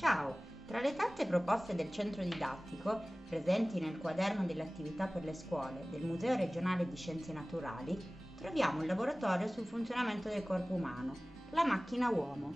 Ciao! Tra le tante proposte del centro didattico, presenti nel quaderno delle attività per le scuole del Museo regionale di Scienze Naturali, troviamo un laboratorio sul funzionamento del corpo umano, la macchina uomo.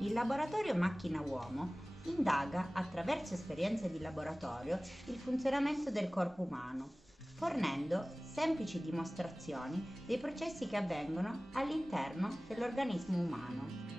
Il laboratorio macchina uomo indaga attraverso esperienze di laboratorio il funzionamento del corpo umano, fornendo semplici dimostrazioni dei processi che avvengono all'interno dell'organismo umano.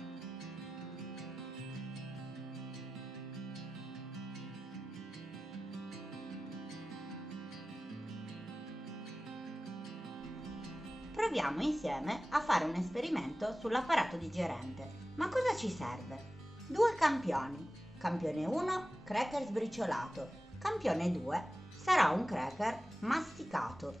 Proviamo insieme a fare un esperimento sull'apparato digerente. Ma cosa ci serve? Due campioni. Campione 1, cracker sbriciolato. Campione 2 sarà un cracker masticato.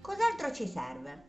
Cos'altro ci serve?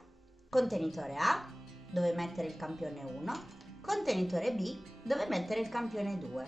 Contenitore A, dove mettere il campione 1, contenitore B, dove mettere il campione 2.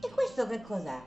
E questo che cos'è?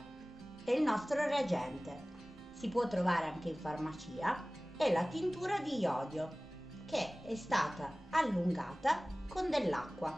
È il nostro reagente. Si può trovare anche in farmacia. È la tintura di iodio che è stata allungata con dell'acqua.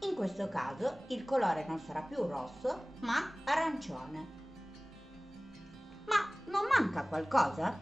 In questo caso il colore non sarà più rosso ma arancione. Ma non manca qualcosa?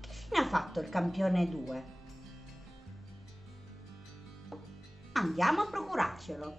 Che fine ha fatto il campione 2? Andiamo a procurarcelo.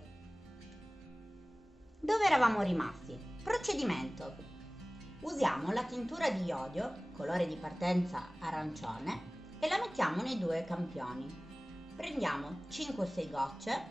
Dove eravamo rimasti? Procedimento. Usiamo la tintura di iodio, colore di partenza arancione, e la mettiamo nei due campioni. Prendiamo 5 o 6 gocce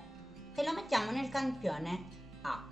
e lo mettiamo nel campione A.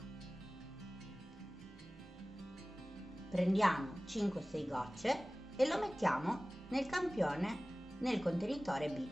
Prendiamo 5 o 6 gocce e lo mettiamo nel campione nel contenitore B.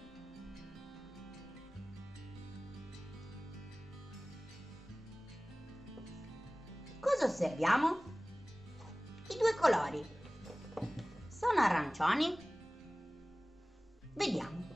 Cosa osserviamo? I due colori sono arancioni? Vediamo.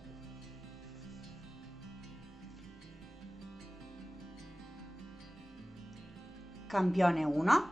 Campione 1.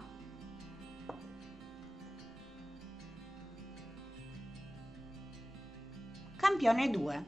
Campione 2.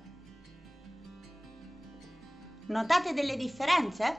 Notate delle differenze?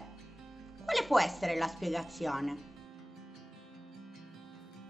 Quale può essere la spiegazione?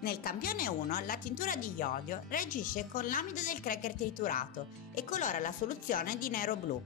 Nel campione 1 la tintura di iodio reagisce con l'amido del cracker triturato e colora la soluzione di nero-blu.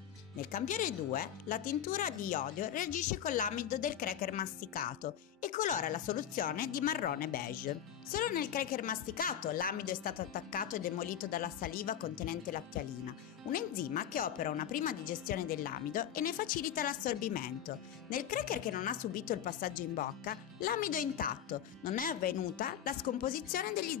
Nel campione 2 la tintura di iodio reagisce con l'amido del cracker masticato e colora la soluzione di marrone beige. Solo nel cracker masticato l'amido è stato attaccato e demolito dalla saliva contenente l'aptialina, un enzima che opera una prima digestione dell'amido e ne facilita l'assorbimento. Nel cracker che non ha subito il passaggio in bocca, l'amido è intatto, non è avvenuta la scomposizione degli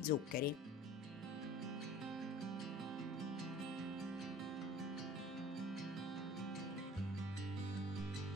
zuccheri.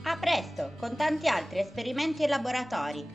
A presto con tanti altri esperimenti e laboratori.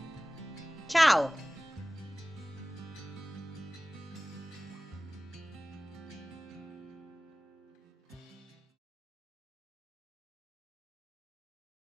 Ciao!